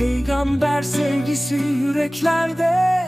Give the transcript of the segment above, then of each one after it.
Peygamber sevgisi yüreklerde.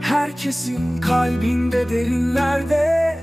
Herkesin kalbinde derinlerde.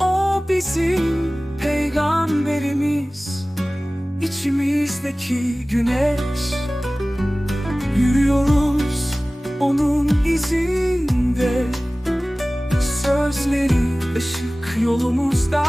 O bizim peygamberimiz içimizdeki güneş. Yürüyoruz onun izinde. Sözleri ışık yolumuzda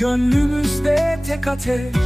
Gönlümüzde tek ateş.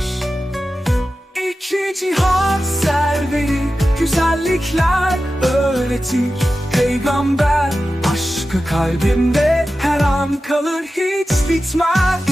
İki cihan serveri Güzellikler öğretir. Peygamber aşkı kalbimde Her an kalır hiç bitmez.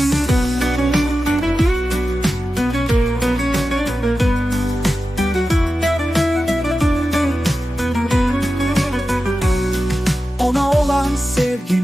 Ona olan sevgimiz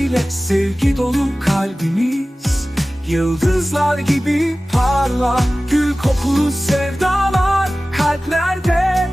ile sevgi dolu kalbimiz. Yıldızlar gibi parlar Gül kokulu sevdalar kalplerde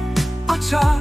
açar.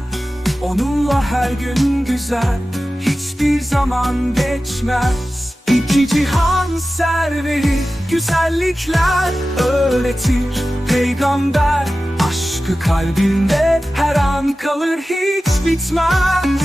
Onunla her gün güzel Hiçbir zaman geçmez. İki cihan serveri Güzellikler öğretir. Peygamber aşkı kalbinde Her an kalır hiç bitmez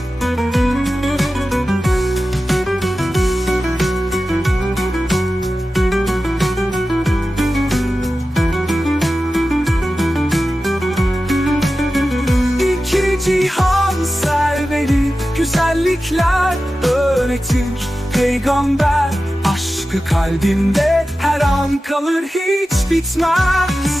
cihan serveri Güzellikler öğretir Peygamber. Aşkı kalbimde Her an kalır hiç bitmez